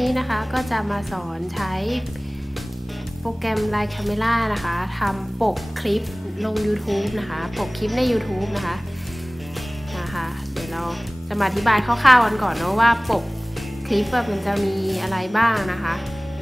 นี่นะคะก็จะมาสอนใช้โปรแกรม Line Camera นะคะทำปกคลิปลง YouTube นะคะ ปกคลิปใน YouTube นะคะนะคะ เดี๋ยวเราจะมาอธิบายคร่าวๆกันก่อนเนาะว่าปกคลิปมันจะมีอะไรบ้างนะคะ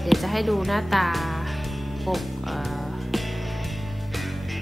เดี๋ยวจะให้ดูหน้าตาปกออ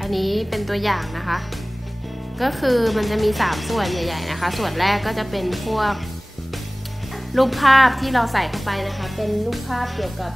อันนี้เป็นตัวอย่างนะคะ ก็คือมันจะมี 3 ส่วนใหญ่ ๆ นะคะ ส่วนแรกก็จะเป็นพวก รูปภาพที่เราใส่เข้าไปนะคะ เป็นรูปภาพเกี่ยวกับ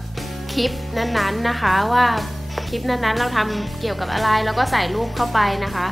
คลิปนั้นๆนะคะว่าคลิปนั้นๆ เราทำเกี่ยวกับอะไรแล้วก็ใส่รูปเข้าไปนะคะ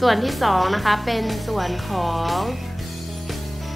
ส่วนที่2นะคะเป็นส่วนของ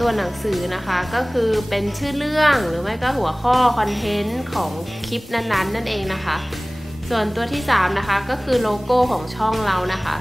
ตัวหนังสือนะคะก็คือเป็นชื่อเรื่องหรือไม่ก็หัวข้อคอนเทนต์ของคลิปนั้นๆนั่นเองนะคะ ส่วนตัวที่3นะคะก็คือโลโก้ของช่องเรานะคะ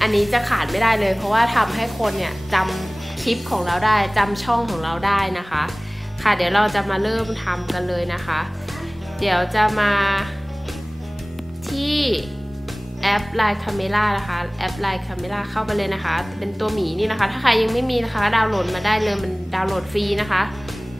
อันนี้จะขาดไม่ได้เลย เพราะว่าทำให้คนเนี่ยจำ ลิปของเราได้จำช่องของเราได้นะคะ ค่ะเดี๋ยวเราจะมาเริ่มทำกันเลยนะคะ เดี๋ยวจะมาที่แอป Line Camera นะคะแอป Line Camera เข้าไปเลยนะคะ เป็นตัวหมีนี่นะคะ ถ้าใครยังไม่มีนะคะ ดาวน์โหลดมาได้เลยมันดาวน์โหลดฟรีนะคะ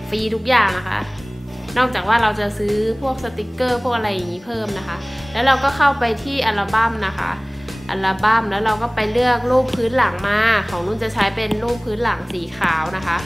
ฟรีทุกอย่างนะคะ นอกจากว่าเราจะซื้อพวกสติกเกอร์พวกอะไรอย่างนี้เพิ่มนะคะ แล้วเราก็เข้าไปที่อัลบั้มนะคะ อัลบั้มแล้วเราก็ไปเลือกรูปพื้นหลังมา ของนุ่นจะใช้เป็นรูปพื้นหลังสีขาวนะคะ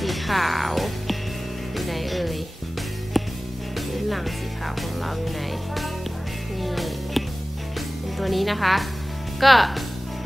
สีขาวอยู่ไหนเอ่ยพื้นหลังสีขาวของเราอยู่ไหนนี่เป็นตัวนี้นะคะ ก็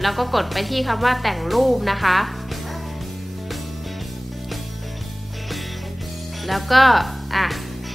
เราก็กดไปที่คำว่าแต่งรูปนะคะ แล้วก็อะ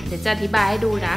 เดี๋ยวจะอธิบายให้ดูนะ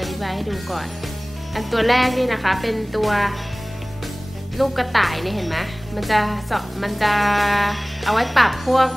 จะอธิบายให้ดูก่อน อันตัวแรกนี่นะคะเป็นตัวลูกกระต่ายเนี่ยเห็นไหมมันจะมันจะเอาไว้ปรับพวก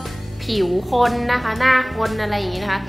ผิวคนนะคะ หน้าคนอะไรอย่างนี้นะคะ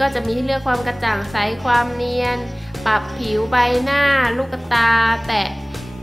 ก็จะมีให้เลือกความกระจ่างใสความเนียน ปรับผิวใบหน้า ลูกกระตา แตะ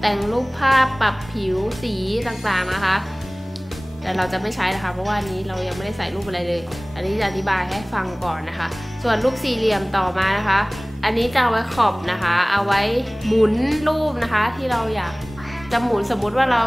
แต่งรูปภาพปรับผิวสีต่างๆนะคะ แต่เราจะไม่ใช้นะคะ เพราะว่านี้เรายังไม่ได้ใส่รูปอะไรเลย อันนี้จะอธิบายให้ฟังก่อนนะคะ ส่วนรูปสี่เหลี่ยมต่อมานะคะ อันนี้จะเอาไว้ขอบนะคะ เอาไว้หมุนรูปนะคะ ที่เราอยากจะหมุนสมมุติว่าเรา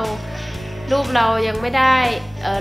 รูปเรายังไม่ได้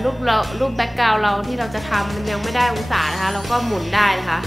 รูปเรารูปแบ็กกราวเราที่เราจะทำมันยังไม่ได้องศานะคะ เราก็หมุนได้นะคะ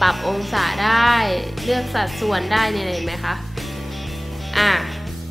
ปรับองศาได้เลือกสัดส่วนได้เนี่ยเห็นไหมคะอะ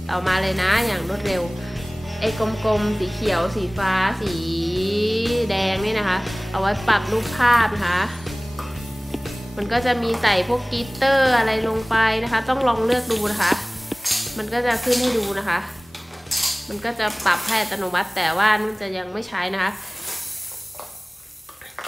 ต่อมาเลยนะอย่างรวดเร็วไอ้กลมๆสีเขียวสีฟ้าสีแดงนี่นะคะ เอาไว้ปรับรูปภาพนะคะ มันก็จะมีใส่พวกกิตเตอร์อะไรลงไปนะคะ ต้องลองเลือกดูนะคะ มันก็จะขึ้นให้ดูนะคะ มันก็จะปรับให้อัตโนมัติแต่ว่านุ่นจะยังไม่ใช้นะคะ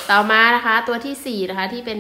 ต่อมานะคะตัวที่ 4 นะคะที่เป็น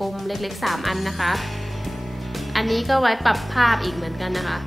กลมๆเล็กๆ 3 อันนะคะ อันนี้ก็ไว้ปรับภาพอีกเหมือนกันนะคะ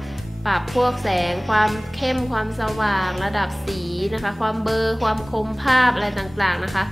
ปรับพวกแสงความเข้มความสว่างระดับสีนะคะ ความเบอร์ความคมภาพอะไรต่างๆนะคะ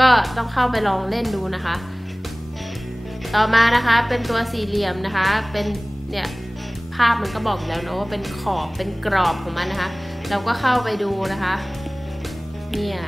ก็ต้องเข้าไปลองเล่นดูนะคะ ต่อมานะคะเป็นตัวสี่เหลี่ยมนะคะ เป็นเนี่ยภาพมันก็บอกแล้วนะว่าเป็นขอบเป็นกรอบของมันนะคะ เราก็เข้าไปดูนะคะ เนี่ย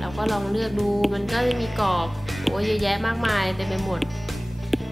เราก็ลองเลือกดูมันก็จะมีกรอบโอ้เยอะแยะมากมายเต็มไปหมด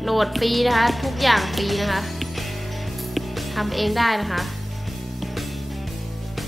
โหลดฟรีนะคะ ทุกอย่างฟรีนะคะทำเองได้นะคะ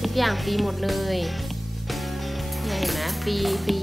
ทุกอย่างฟรีหมดเลยเห็นไหมฟรีฟรี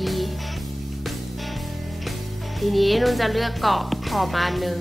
ทีนี้นุ่นจะเลือกเกาะขอบมาหนึ่ง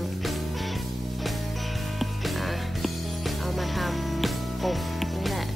เอามาทำปกนี่แหละ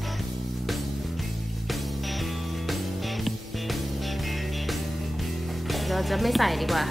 เราจะไม่ใส่ดีกว่า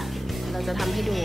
เราจะทำให้ดู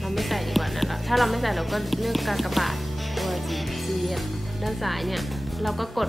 เราไม่ใส่ดีกว่านะถ้าเราไม่ใส่เราก็เลือกกากบาทตัวสีสีด้านซ้ายเนี่ย เราก็กด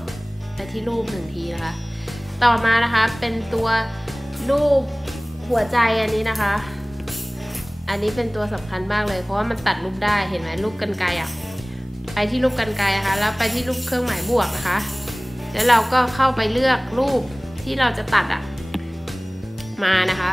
ไปที่รูปหนึ่งทีนะคะ ต่อมานะคะเป็นตัวรูป หัวใจอันนี้นะคะ อันนี้เป็นตัวสำคัญมากเลยเพราะว่ามันตัดรูปได้เห็นไหมรูปกันไกอะไปที่รูปกันไกนะคะ แล้วไปที่รูปเครื่องหมายบวกนะคะ แล้วเราก็เข้าไปเลือกรูปที่เราจะตัดอะมานะคะ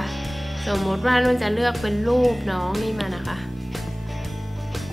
สมมติว่านุ่นจะเลือกเป็นรูปน้องนี่มานะคะ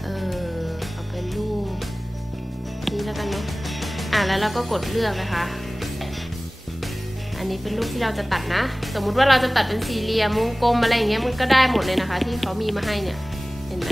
เออเอาเป็นรูปนี้แล้วกันเนาะอะแล้วเราก็กดเลือกนะคะ อันนี้เป็นรูปที่เราจะตัดนะ สมมุติว่าเราจะตัดเป็นสี่เหลี่ยมวงกลมอะไรอย่างเงี้ยมันก็ได้หมดเลยนะคะ ที่เขามีมาให้เนี่ยเห็นไหม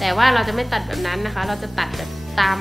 แต่ว่าเราจะไม่ตัดแบบนั้นนะคะ เราจะตัดแบบตาม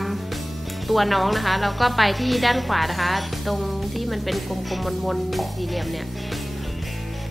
ตัวน้องนะคะเราก็ไปที่ด้านขวานะคะ ตรงที่มันเป็นกลมๆมนๆสี่เหลี่ยมเนี่ย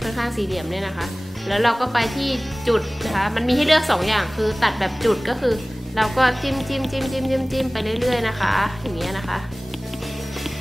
ค่อนข้างสี่เหลี่ยมเนี่ยนะคะ แล้วเราก็ไปที่จุดนะคะ มันมีให้เลือก 2 อย่างคือตัดแบบจุดก็คือ เราก็จิ้มจิ้มจิ้มจิ้มจิ้มจิ้มไปเรื่อยๆนะคะ อย่างเงี้ยนะคะ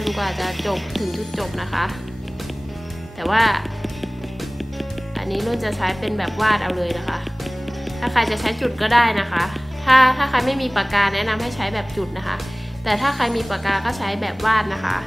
นกว่าจะจบถึงจุดจบนะคะ แต่ว่า อันนี้นุ่นจะใช้เป็นแบบวาดเอาเลยนะคะ ถ้าใครจะใช้จุดก็ได้นะคะ ถ้าถ้าใครไม่มีปากกาแนะนำให้ใช้แบบจุดนะคะ แต่ถ้าใครมีปากกาก็ใช้แบบวาดนะคะ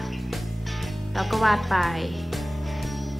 เราก็วาดไป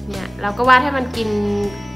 เนี่ยเราก็วาดให้มันกิน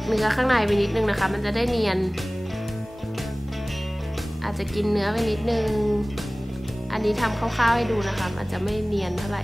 เนื้อข้างในไปนิดนึงนะคะ มันจะได้เนียน อาจจะกินเนื้อไปนิดนึง อันนี้ทำคร่าวๆให้ดูนะคะอาจจะไม่เนียนเท่าไหร่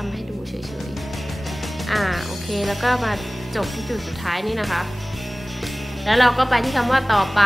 ทำให้ดูเฉยๆ อ่าโอเคแล้วก็มาจบที่จุดสุดท้ายนี่นะคะ แล้วเราก็ไปที่คำว่าต่อไป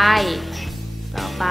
ต่อไป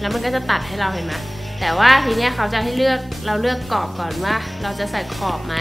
แล้วมันก็จะตัดให้เราเห็นไหมแต่ว่าทีเนี้ยเขาจะให้เลือกเราเลือกกรอบก่อนว่า เราจะใส่ขอบไหม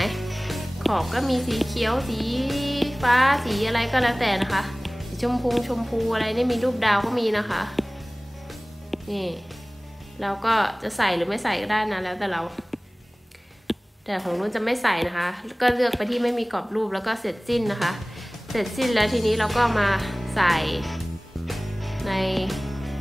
ขอบก็มีสีเขียวสีฟ้าสีอะไรก็แล้วแต่นะคะสีชมพูชมพูอะไรนี่มีรูปดาวก็มีนะคะนี่เราก็จะใส่หรือไม่ใส่ก็ได้นะแล้วแต่เรา แต่ของนุ่นจะไม่ใส่นะคะ ก็เลือกไปที่ไม่มีกรอบรูปแล้วก็เสร็จสิ้นนะคะ เสร็จสิ้นแล้วทีนี้เราก็มาใส่ใน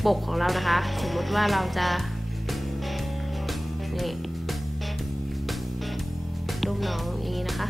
ปกของเรานะคะ สมมติว่าเราจะนี่รูปน้องอย่างนี้นะคะ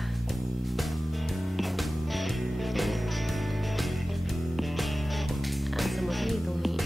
สมมติที่อยู่ตรงนี้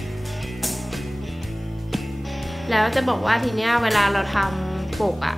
แล้วจะบอกว่าทีเนี้ยเวลาเราทำปกอะ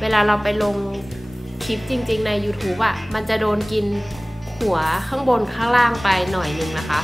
เวลาเราไปลงคลิปจริง ๆ ใน YouTube อะมันจะโดนกินหัวข้างบนข้างล่างไปหน่อยนึงนะคะ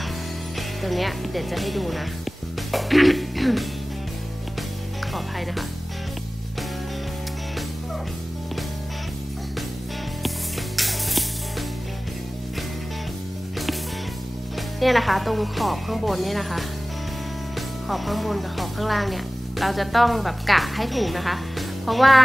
ตรงเนี้ยเดี๋ยวจะให้ดูนะ ขออภัยนะคะ เนี่ยนะคะ ตรงขอบข้างบนเนี่ยนะคะ ขอบข้างบนกับขอบข้างล่างเนี่ย เราจะต้องแบบกะให้ถูกนะคะ เพราะว่า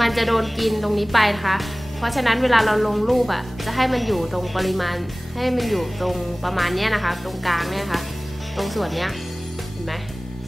มันจะโดนกินตรงนี้ไปนะคะ เพราะฉะนั้นเวลาเราลงรูปอะ่ะ จะให้มันอยู่ตรงปริมาณ ให้มันอยู่ตรงประมาณเนี้ยนะคะ ตรงกลางเนี่ยนะคะตรงส่วนเนี้ย เห็นไหม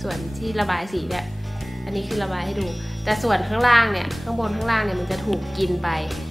ส่วนที่ระบายสีเนี่ย อันนี้คือระบายให้ดู แต่ส่วนข้างล่างเนี่ย ข้างบนข้างล่างเนี่ยมันจะถูกกินไป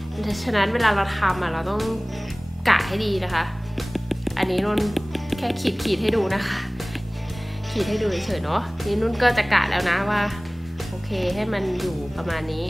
เพราะฉะนั้นเวลาเราทำอะเราต้องกะให้ดีนะคะ อันนี้นุ่นแค่ขีดขีดให้ดูนะคะ ขีดให้ดูเฉยๆเนาะ นี่นุ่นก็จะกะแล้วนะว่า โอเคให้มันอยู่ประมาณนี้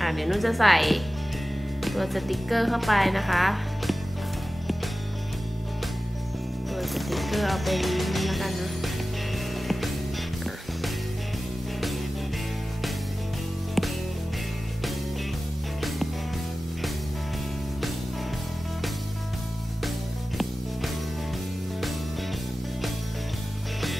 อ่าเดี๋ยวนุ่นจะใส่ตัวสติกเกอร์เข้าไปนะคะ ตัวสติกเกอร์เอาเป็นนี้แล้วกันนะอะ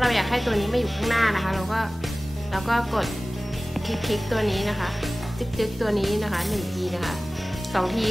เราอยากให้ตัวนี้มาอยู่ข้างหน้านะคะ เราก็เราก็กดคลิกคลิกตัวนี้นะคะจึ๊กจึ๊กตัวนี้นะคะหนึ่งทีนะคะสองที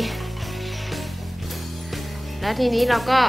แล้วทีนี้เราก็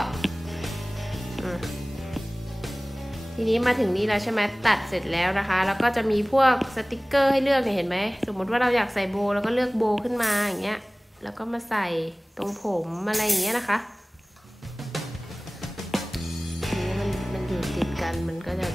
ทีนี้มาถึงนี้แล้วใช่ไหมตัดเสร็จแล้วนะคะ แล้วก็จะมีพวกสติกเกอร์ให้เลือกเนี่ยเห็นไหมสมมติว่าเราอยากใส่โบว์เราก็เลือกโบขึ้นมาอย่างเงี้ยแล้วก็มาใส่ตรงผมอะไรอย่างเงี้ยนะคะ กันมันก็จะ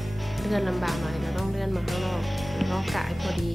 เลื่อนลำบากหน่อยเราต้องเลื่อนมาข้างนอกแล้วก็กะให้พอดี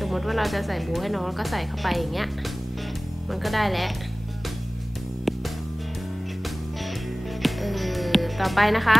สมมติว่าเราจะใส่บูให้น้องแล้วก็ใส่เข้าไปอย่างเงี้ย มันก็ได้แล้วเออต่อไปนะคะ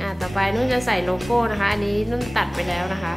อ่าต่อไปนุ่นจะใส่โลโก้นะคะ อันนี้นุ่นตัดไปแล้วนะคะ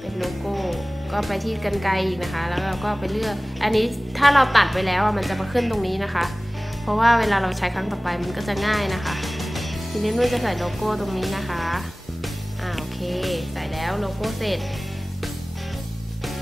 เป็นโลโก้ก็ไปที่กันไกลอีกนะคะ แล้วเราก็ไปเลือก อันนี้ถ้าเราตัดไปแล้วอะมันจะมาขึ้นตรงนี้นะคะ เพราะว่าเวลาเราใช้ครั้งต่อไปมันก็จะง่ายนะคะ ทีนี้นุ่นจะใส่โลโก้ตรงนี้นะคะ อ่าโอเค ใส่แล้วโลโก้เสร็จ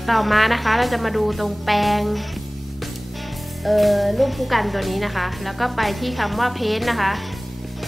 ต่อมานะคะเราจะมาดูตรงแปลงเอ่อรูปผู้กันตัวนี้นะคะ แล้วก็ไปที่คำว่าเพนนะคะ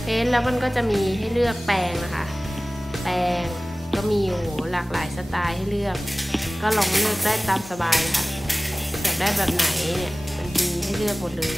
เพนแล้วมันก็จะมีให้เลือกแปลงนะคะ แปลงก็มีโอ้โหหลากหลายสไตล์ให้เลือก ก็ลองเลือกได้ตามสบายค่ะอยากได้แบบไหนเนี่ยมันมีให้เลือกหมดเลย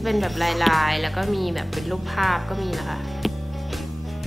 อันนี้เป็นแบบลายๆ แล้วก็มีแบบเป็นรูปภาพก็มีนะคะ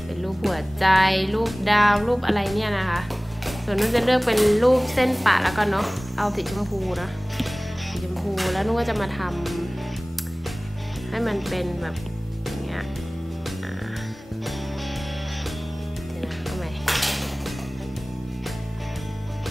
เป็นรูปหัวใจ รูปดาว รูปอะไรเนี่ยนะคะ ส่วนนุ่นจะเลือกเป็นรูปเส้นปะแล้วกันเนาะ เอาสีชมพูนะ สีชมพู แล้วนุ่นก็จะมาทำให้มันเป็นแบบอย่างเงี้ยอ่า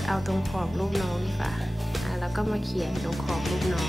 เอาตรงขอบรูปน้องดีกว่าอ่าแล้วก็มาเขียนตรงขอบรูปน้อง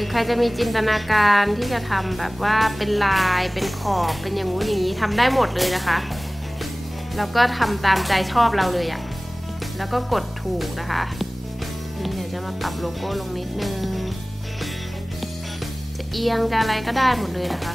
รือใครจะมีจินตนาการที่จะทำแบบว่าเป็นลายเป็นขอบเป็นอย่างงู้นอย่างนี้ทำได้หมดเลยนะคะ แล้วก็ทำตามใจชอบเราเลยอะ่ะแล้วก็กดถูกนะคะนี่เดี๋ยวจะมาปรับโลโก้ลงนิดนึง จะเอียงจะอะไรก็ได้หมดเลยนะคะ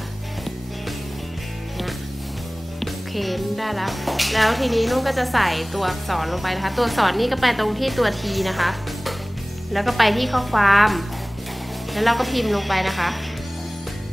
เนี่ยโอเคได้แล้ว แล้วทีนี้นุ่นก็จะใส่ตัวอักษรลงไปนะคะ ตัวอักษรนี่ก็ไปตรงที่ตัวทีนะคะ แล้วก็ไปที่ข้อความ แล้วเราก็พิมพ์ลงไปนะคะ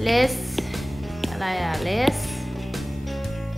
less อะไรอะ less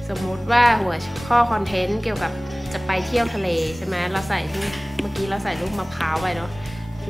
สมมุติว่าหัวข้อคอนเทนต์เกี่ยวกับจะไปเที่ยวทะเลใช่ไหมเราใส่ที่เมื่อกี้เราใส่รูปมะพร้าวไปเนาะ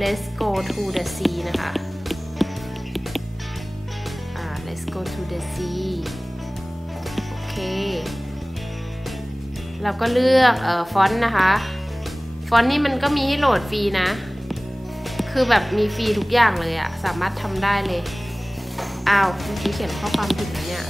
let's go to the sea นะคะ อ่า let's go to the sea โอเค เราก็เลือกเอ่อฟอนต์นะคะ ฟอนต์นี่มันก็มีให้โหลดฟรีนะ คือแบบมีฟรีทุกอย่างเลยอะสามารถทำได้เลย อ้าวเมื่อกี้เขียนข้อความผิดแล้วเนี่ย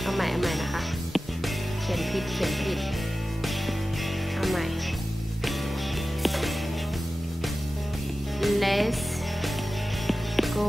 เอาใหม่เอาใหม่นะคะ เขียนผิดเขียนผิด เอาใหม่ let's go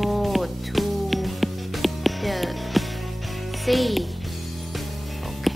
to the sea โอเค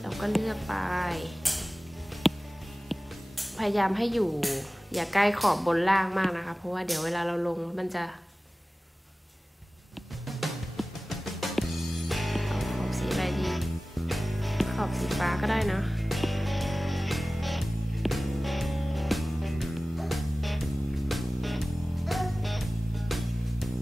เราก็เลือกไป พยายามให้อยู่ อย่าใกล้ขอบบนล่างมากนะคะ เพราะว่าเดี๋ยวเวลาเราลงมันจะขอบสีอะไรดี ขอบสีฟ้าก็ได้นะ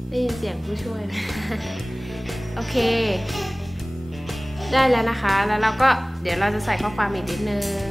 ได้ยินเสียงผู้ช่วยไหมโอเค ได้แล้วนะคะ แล้วเราก็เดี๋ยวเราจะใส่ข้อความอีกนิดนึง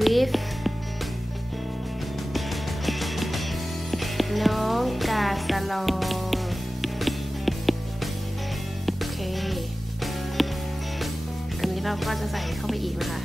with น้องกาสลอง โอเค อันนี้เราก็จะใส่เข้าไปอีกนะคะ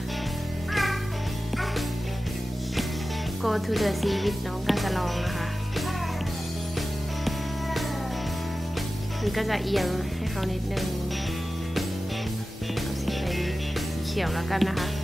go to the sea with น้องกาสลองนะคะนี่ก็จะเอียงให้เขานิดนึง เอาสีอะไรดีสีเขียวแล้วกันนะคะ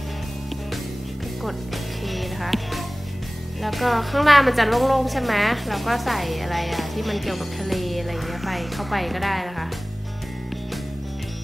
กดโอเคนะคะ แล้วก็ข้างล่างมันจะโล่งๆใช่ไหมเราก็ใส่อะไรอะที่มันเกี่ยวกับทะเลอะไรเงี้ยไปเข้าไปก็ได้นะคะ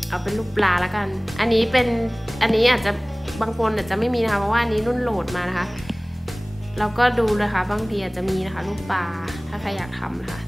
เอาเป็นรูปปลาแล้วกัน อันนี้เป็นอันนี้อาจจะบางคนอาจจะไม่มีนะคะเพราะว่านนี้นุ่นโหลดมานะคะ เราก็ดูนะคะ บางทีอาจจะมีนะคะ รูปปลาถ้าใครอยากทำนะคะ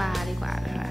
ปลาดีกว่านะคะ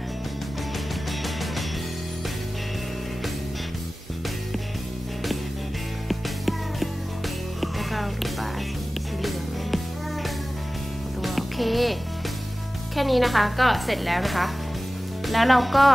แล้วก็ลูกปลาสีสเหลืองตัวโอเค แค่นี้นะคะก็เสร็จแล้วนะคะ แล้วเราก็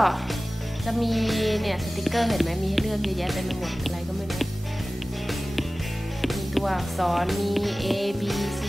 จะมีเนี่ยสติกเกอร์เห็นไหมมีให้เลือกเยอะแยะเต็มไปหมดอะไรก็ไม่รู้มีตัวอักษรมี A B C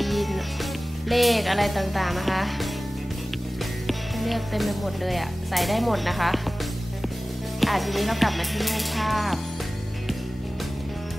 เลขอะไรต่างๆนะคะ เลือกเต็มไปหมดเลยอะ่ะ ใส่ได้หมดนะคะ อะทีนี้เรากลับมาที่รูปภาพ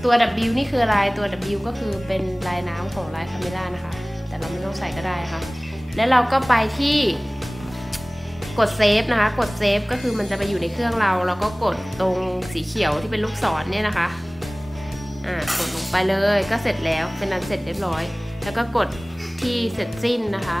ตัว W นี่คืออะไรตัว W ก็คือเป็นลายน้ำของ LINE Camera นะคะ แต่เราไม่ต้องใส่ก็ได้นะคะแล้วเราก็ไปที่กด save นะคะ กด save ก็คือมันจะไปอยู่ในเครื่องเราแล้วก็กดตรงสีเขียวที่เป็นลูกศรเนี่ยนะคะ อ่ากดลงไปเลยก็เสร็จแล้วเป็นอันเสร็จเรียบร้อย แล้วก็กดที่เสร็จสิ้นนะคะ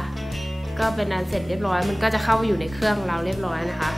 ก็เป็นอันเสร็จเรียบร้อย มันก็จะเข้าไปอยู่ในเครื่องเราเรียบร้อยนะคะ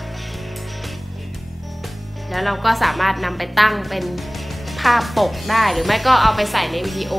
แล้วเราก็สามารถนำไปตั้งเป็นภาพปกได้ หรือไม่ก็เอาไปใส่ในวิดีโอ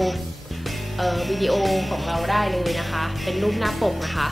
เอ่อวิดีโอของเราได้เลยนะคะ เป็นรูปหน้าปกนะคะ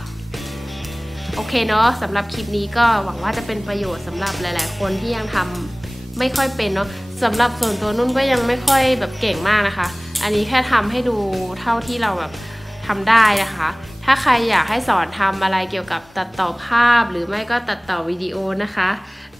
โอเคเนาะสำหรับคลิปนี้ก็หวังว่าจะเป็นประโยชน์สำหรับหลาย ๆ คนที่ยังทำไม่ค่อยเป็นเนาะสำหรับส่วนตัวนุ่นก็ยังไม่ค่อยแบบเก่งมากนะคะ อันนี้แค่ทำให้ดูเท่าที่เราแบบทำได้นะคะ ถ้าใครอยากให้สอนทำอะไรเกี่ยวกับตัดต่อภาพ หรือไม่ก็ตัดต่อวิดีโอนะคะ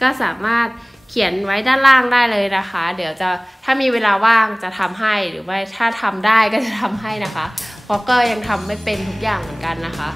ก็สามารถเขียนไว้ด้านล่างได้เลยนะคะ เดี๋ยวจะถ้ามีเวลาว่างจะทำให้หรือว่าถ้าทำได้ก็จะทำให้นะคะ เพราะก็ยังทำไม่เป็นทุกอย่างเหมือนกันนะคะ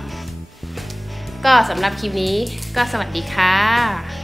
ก็สำหรับคลิปนี้ก็สวัสดีค่ะ